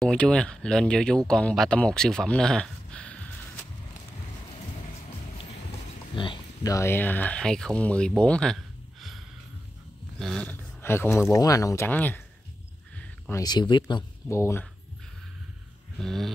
Cô chú nha, lên cho chú còn 381 siêu phẩm nữa ha. Này, đời à, 2014 ha. Đó, 2014 là nồng trắng nha. Con này siêu vip luôn, bô nè.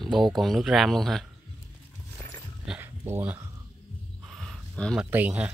Bô còn nước ram luôn ha. Nè, bô nè. Đó, mặt tiền ha.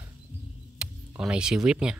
Con này siêu vip nha.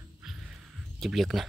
Chụp giật nè.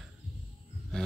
Đó,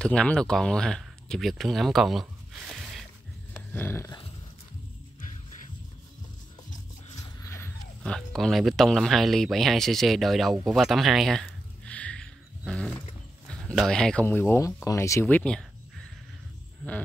thước ngắm đâu còn luôn ha. Chụp giật thước ngắm còn luôn. À. à, con này bít tông 52 ly 72cc đời đầu của 382 ha. À, đời 2014 con này siêu vip nha. À,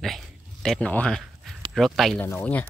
đây test nổ ha. Rớt tay là nổ nha.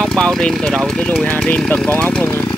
Móc bao rin từ đầu tới đuôi ha rin từng con ốc luôn ha.